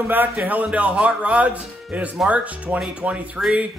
welcome back to Hellendale Hot Rods. It is March 2023.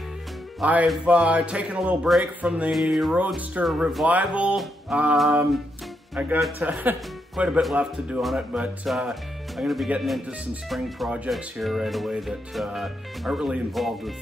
I've uh, taken a little break from the Roadster Revival. Um, I got uh, quite a bit left to do on it, but uh, I'm going to be getting into some spring projects here right away that uh, aren't really involved with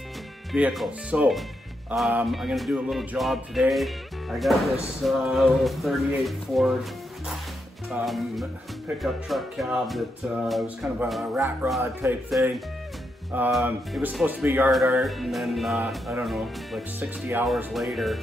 vehicles. So um, I'm going to do a little job today. I got this uh, little 38 Ford um, pickup truck cab that uh, was kind of a rat rod type thing. Um, it was supposed to be yard art and then, uh, I don't know, like 60 hours later.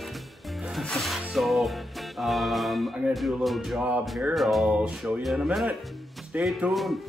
so um, I'm gonna do a little job here. I'll show you in a minute. Stay tuned.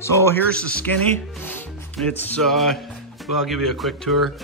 So here's the Skinny. It's, uh, well, I'll give you a quick tour.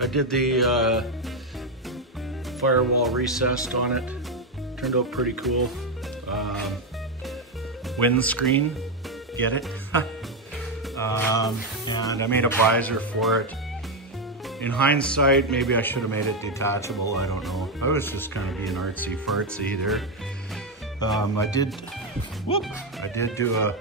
I did the uh, firewall recessed on it. Turned out pretty cool. Um, windscreen, get it? um, and I made a visor for it. In hindsight, maybe I should have made it detachable, I don't know. I was just kind of being artsy fartsy there. Um, I did, whoop, I did do a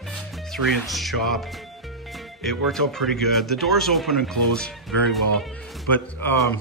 three inch chop. It worked out pretty good. The doors open and close very well, but um,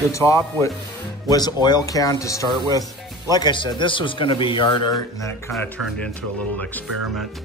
the top was oil can to start with like I said, this was gonna be yard art and then it kind of turned into a little experiment.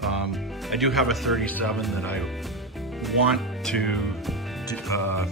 Um, I do have a 37 that I want to uh,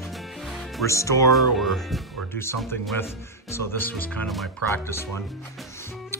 restore or, or do something with. So this was kind of my practice one.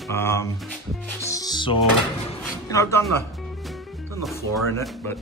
Um, so, you know, I've done the, done the floor in it, but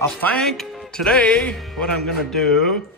I think today what I'm gonna do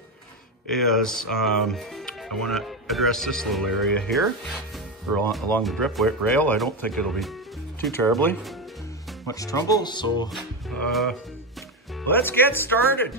is um, I wanna address this little area here, along the drip rail. I don't think it'll be too terribly much trouble, so uh, let's get started.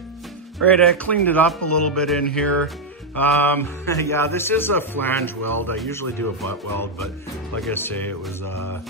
All right, I cleaned it up a little bit in here. Um, yeah, this is a flange weld. I usually do a butt weld, but like I say, it was uh,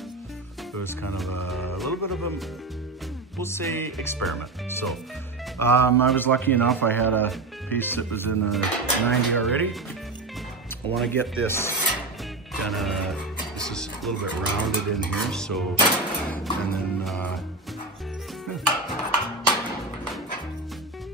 it was kind of a, a little bit of a, we'll say, experiment. So um, I was lucky enough. I had a piece that was in a 90 already. I want to get this kind of, this is a little bit rounded in here, so, and then, uh,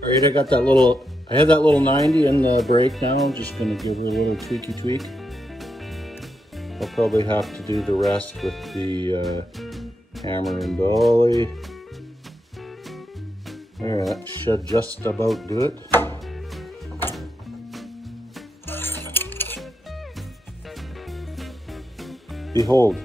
all right, I got that little, I have that little 90 in the brake now. Just to give her a little tweaky tweak. I'll probably have to do the rest with the uh, hammer and dolly. There, that should just about do it. Behold,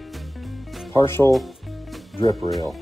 partial drip rail.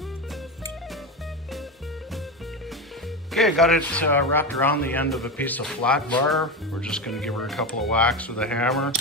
Okay, I got it uh, wrapped around the end of a piece of flat bar. We're just gonna give her a couple of whacks with a hammer,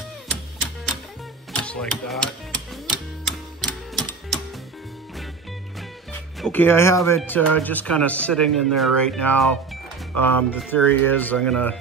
just like that. Okay, I have it uh, just kind of sitting in there right now. Um, the theory is I'm gonna,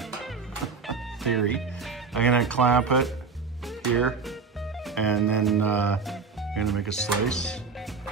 theory, I'm gonna clamp it here and then uh, I'm gonna make a slice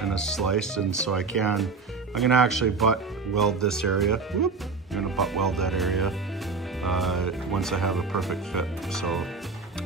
and a slice and so I can I'm gonna actually butt weld this area. Whoop. I'm gonna butt weld that area uh, once I have a perfect fit. So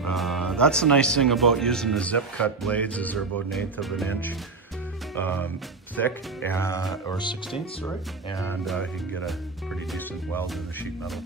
uh, that's the nice thing about using the zip cut blades is they're about an eighth of an inch um, thick uh, or 16ths right? And uh, you can get a pretty decent weld in the sheet metal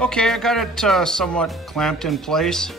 Okay, I got it uh, somewhat clamped in place.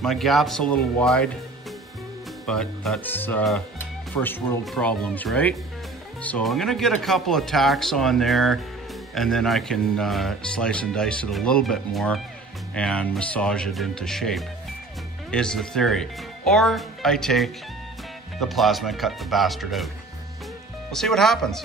My gap's a little wide, but that's uh, first world problems, right? So I'm gonna get a couple of tacks on there and then I can uh, slice and dice it a little bit more and massage it into shape, is the theory. Or I take the plasma and cut the bastard out. We'll see what happens.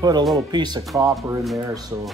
Put a little piece of copper in there so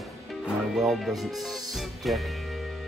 my weld doesn't stick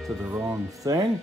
to the wrong thing.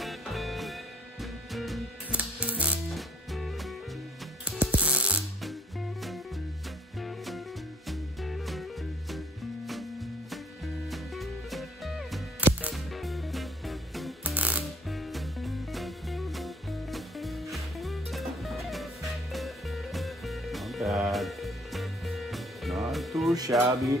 Shabby.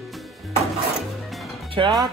Tack.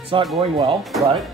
it's not going well, but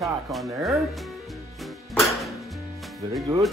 tack on there. Very good.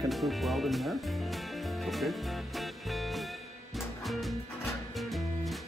Chicken poop weld in there. Okay.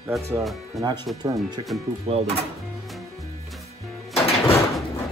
That's uh, an actual term, chicken poop welding.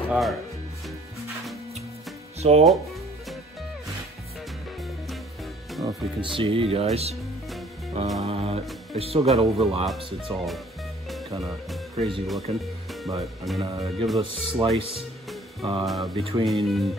All right. So, I don't know if you can see, you guys. Uh, I still got overlaps. It's all kind of crazy looking, but I'm gonna give it a slice uh, between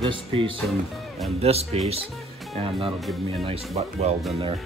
this piece and, and this piece, and that'll give me a nice butt weld in there.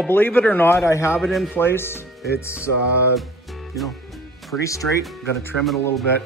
Well, believe it or not, I have it in place. It's, uh, you know, pretty straight. Gonna trim it a little bit.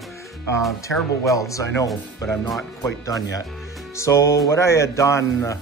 Uh, terrible welds, I know, but I'm not quite done yet. So what I had done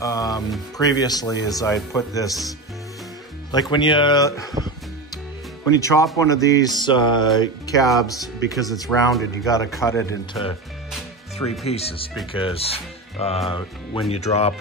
um, previously is I put this, like when you, when you chop one of these uh, cabs, because it's rounded, you gotta cut it into three pieces because uh, when you drop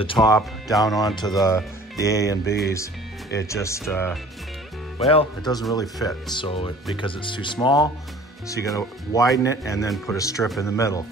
the top down onto the, the A and Bs, it just, uh, well, it doesn't really fit. So it, because it's too small, so you gotta widen it and then put a strip in the middle.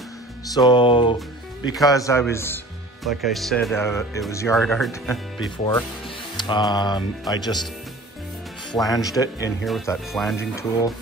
So because I was, like I said, uh, it was yard art before, um, I just flanged it in here with that flanging tool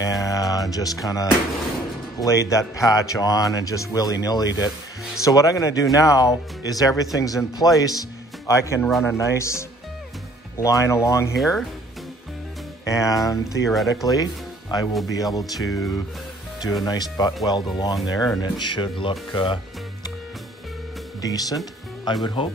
and just kind of laid that patch on and just willy-nillied it. So what I'm gonna do now is everything's in place. I can run a nice line along here and theoretically I will be able to do a nice butt weld along there and it should look uh, decent, I would hope.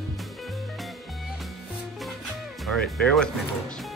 All right, bear with me folks.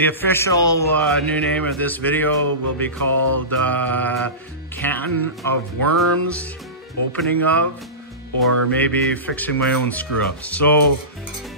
The official uh, new name of this video will be called uh, Can of Worms, Opening of, or maybe Fixing My Own Screw Ups. So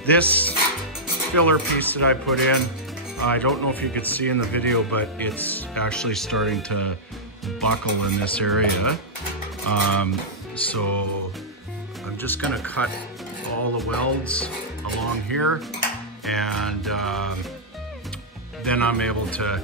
this filler piece that I put in, I don't know if you could see in the video, but it's actually starting to buckle in this area. Um, so I'm just gonna cut all the welds along here and um, then I'm able to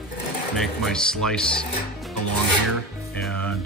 make my slice along here and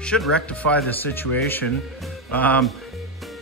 should rectify the situation. Um,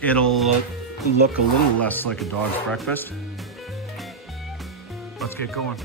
it'll look a little less like a dog's breakfast. Let's get going.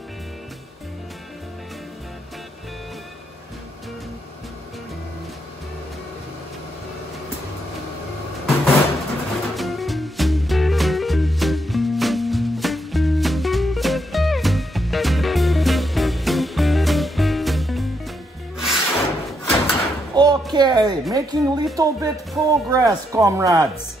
Okay, making little bit progress, comrades.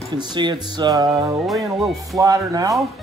You can see it's uh, laying a little flatter now.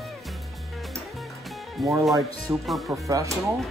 More like super professional.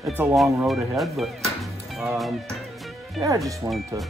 it's a long road ahead, but um, yeah, I just wanted to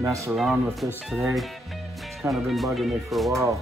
mess around with this today. It's kind of been bugging me for a while.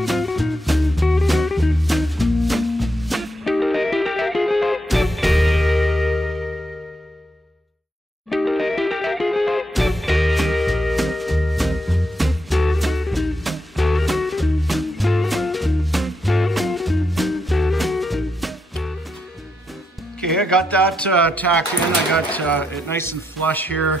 Uh, tacked in. I got uh, it nice and flush here.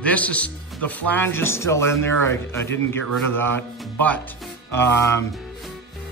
This is, the flange is still in there. I, I didn't get rid of that, but um,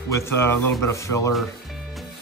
with a little bit of filler,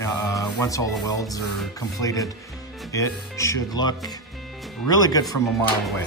uh, once all the welds are completed, it should look really good from a mile away.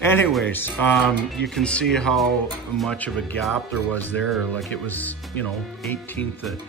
Anyways, um, you can see how much of a gap there was there. Like it was, you know, 18th, of,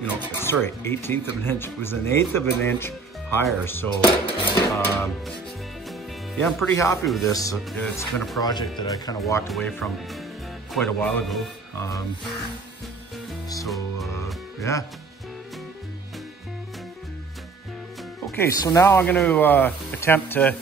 you know, sorry, 18th of an inch. It was an eighth of an inch higher. So, um, yeah, I'm pretty happy with this. It's been a project that I kind of walked away from quite a while ago. Um, so, uh, yeah. Okay, so now I'm going to uh, attempt to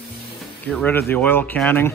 get rid of the oil canning.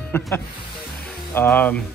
um,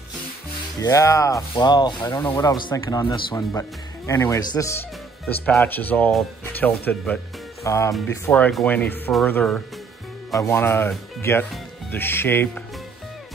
yeah, well, I don't know what I was thinking on this one, but anyways, this this patch is all tilted, but um, before I go any further, I want to get the shape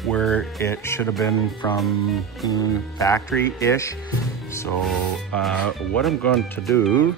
where it should have been from mm, factory-ish. So uh, what I'm going to do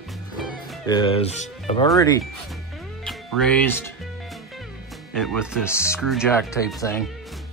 is I've already raised it with this screw jack type thing.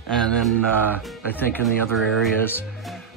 And then uh, I think in the other areas,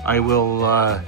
I will, uh,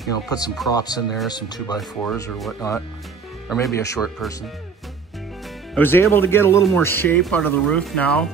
you know, put some props in there, some two by fours or whatnot, or maybe a short person. I was able to get a little more shape out of the roof now.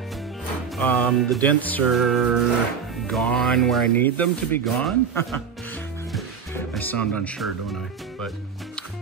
Um, the dents are gone where I need them to be gone. I sound unsure, don't I? But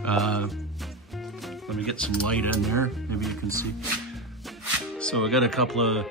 uh, let me get some light in there. Maybe you can see. So I got a couple of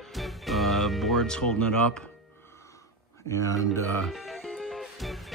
uh, boards holding it up and uh,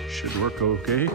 should work okay.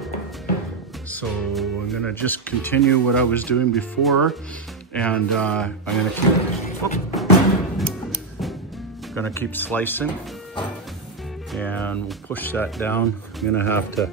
So I'm gonna just continue what I was doing before and uh, I'm gonna keep, whoop, gonna keep slicing and we'll push that down. I'm gonna have to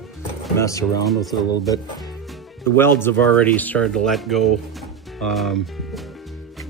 mess around with it a little bit. The welds have already started to let go um,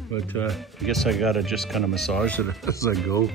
but uh, I guess I gotta just kind of massage it as I go.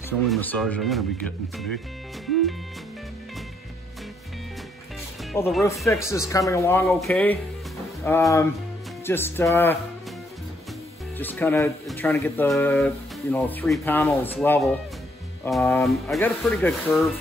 It's the only massage I'm gonna be getting today. Well, the roof fix is coming along okay. Um, just uh, just kind of trying to get the, you know, three panels level. Um, I got a pretty good curve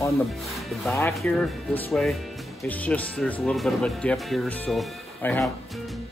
on the, the back here this way. It's just there's a little bit of a dip here, so I have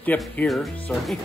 dip here, sorry.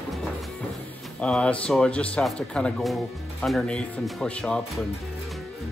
Uh, so I just have to kind of go underneath and push up and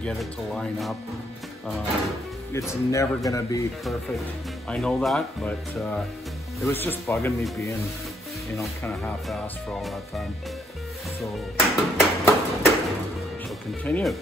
get it to line up. Um, it's never gonna be perfect. I know that, but uh, it was just bugging me being, you know, kind of half-assed for all that time. So, she'll continue.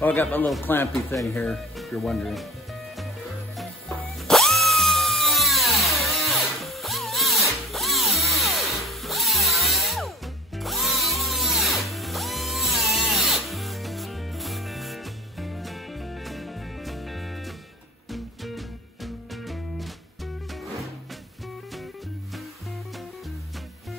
Oh, I got my little clampy thing here, if you're wondering.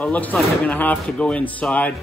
Well, it looks like I'm gonna have to go inside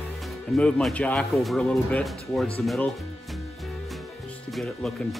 and move my jack over a little bit towards the middle just to get it looking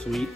sweet.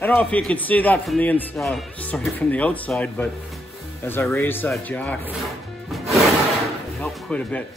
I don't know if you can see that from the inside, uh, sorry from the outside, but as I raise that jack, it helped quite a bit.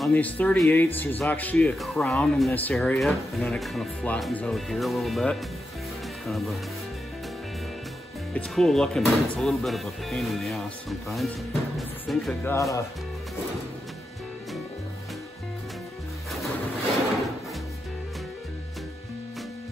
On these 38s, there's actually a crown in this area, and then it kind of flattens out here a little bit. It's kind of a, it's cool looking, but it's a little bit of a pain in the ass sometimes. I think I got a,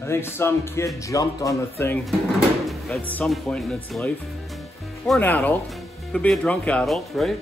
I think some kid jumped on the thing at some point in its life. Or an adult. Could be a drunk adult, right?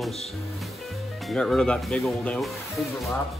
We got rid of that big old out overlap.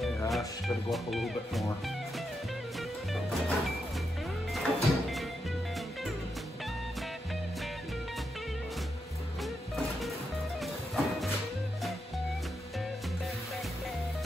Yeah, it's gotta go up a little bit more.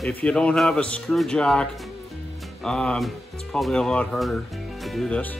If you don't have a screw jack, um, it's probably a lot harder to do this.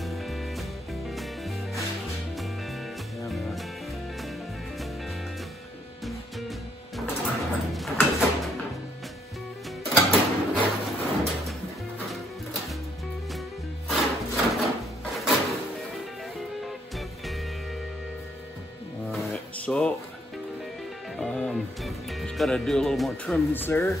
Trims there.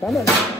Coming. Okay,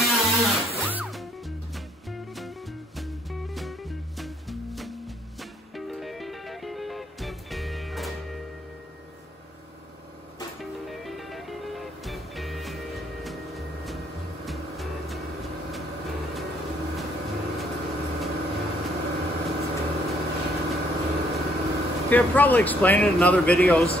I'll probably explain it in other videos.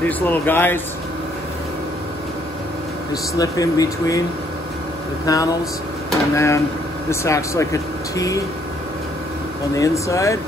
These little guys just slip in between the panels and then this acts like a T on the inside.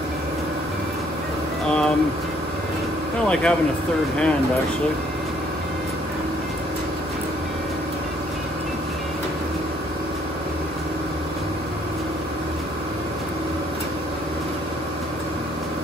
Um, kind of like having a third hand actually.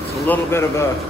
It's a little bit of a,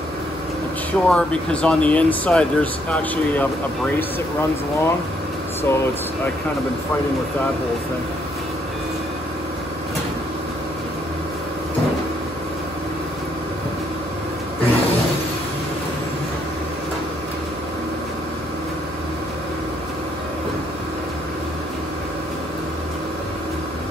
chore because on the inside there's actually a, a brace that runs along. So it's I kind of been fighting with that whole thing.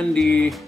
Pretty handy.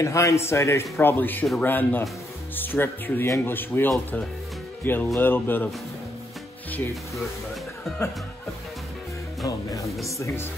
In hindsight, I probably should have ran the strip through the English wheel to get a little bit of shape to it, but oh man, this thing's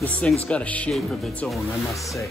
this thing's got a shape of its own, I must say.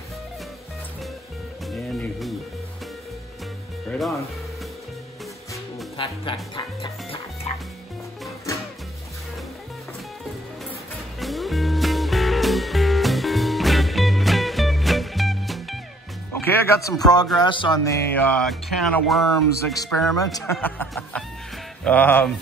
Got some progress on the uh, can of worms experiment. um,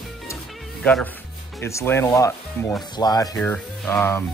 got her, it's laying a lot more flat here. Um,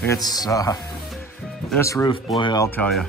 it's, uh, this roof, boy, I'll tell you,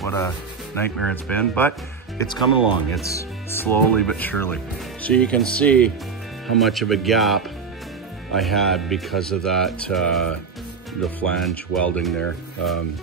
what a nightmare it's been, but it's coming along. It's slowly but surely. So you can see how much of a gap I had because of that, uh, the flange welding there. Um,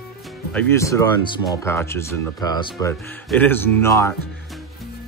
I've used it on small patches in the past, but it is not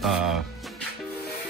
uh,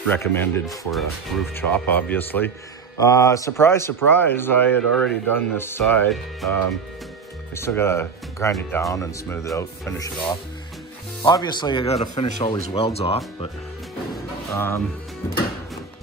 recommended for a roof chop, obviously. Uh, surprise, surprise, I had already done this side. Um, I still gotta grind it down and smooth it out, finish it off. Obviously, I gotta finish all these welds off, but um,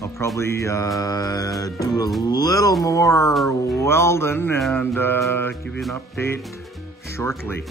I'll probably uh, do a little more welding and uh, give you an update shortly.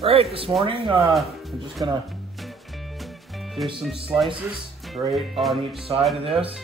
All right, this morning, uh, I'm just gonna do some slices right on each side of this.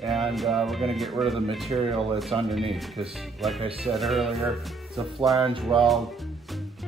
And uh, we're gonna get rid of the material that's underneath because like I said earlier, it's a flange weld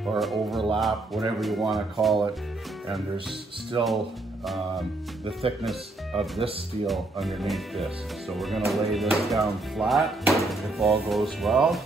or overlap, whatever you wanna call it. And there's still um, the thickness of this steel underneath this. So we're gonna lay this down flat if all goes well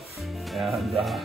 and uh,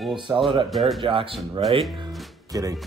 we'll sell it at Barrett Jackson, right? Kidding.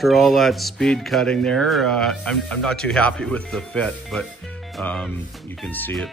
After all that speed cutting there, uh, I'm, I'm not too happy with the fit, but um, you can see it.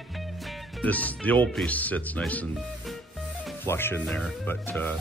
This The old piece sits nice and flush in there, but uh,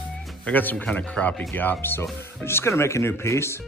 I got some kind of crappy gaps, so I'm just gonna make a new piece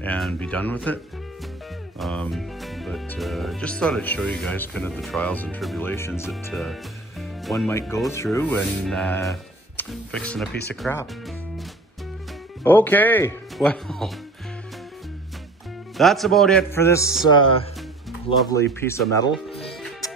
and be done with it. Um, but uh, just thought I'd show you guys kind of the trials and tribulations that uh, one might go through when uh, fixing a piece of crap. Okay, well, that's about it for this uh, lovely piece of metal.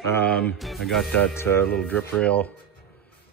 Um, I got that uh, little drip rail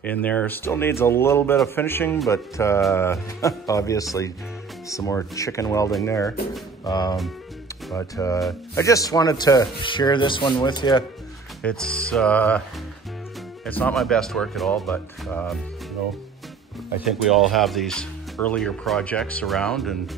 in there. Still needs a little bit of finishing, but uh, obviously some more chicken welding there. Um, but uh, I just wanted to share this one with you. It's uh, it's not my best work at all, but um, you know, I think we all have these earlier projects around and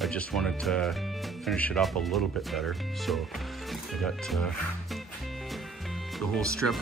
I just wanted to finish it up a little bit better. So I got uh, the whole strip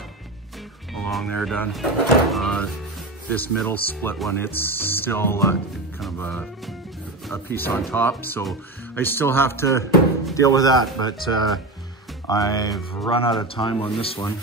along there done. Uh, this middle split one, it's still uh, kind of a, a, piece on top. So I still have to deal with that, but uh, I've run out of time on this one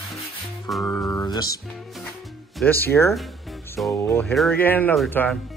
for this, this year. So we'll hit her again another time.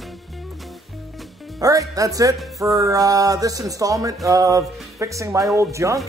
All right, that's it for uh, this installment of Fixing My Old Junk.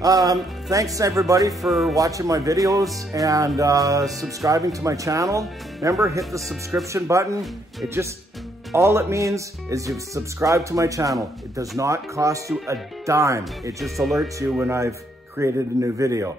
Um, thanks everybody for watching my videos and uh, subscribing to my channel. Remember, hit the subscription button. It just, all it means is you've subscribed to my channel. It does not cost you a dime. It just alerts you when I've created a new video.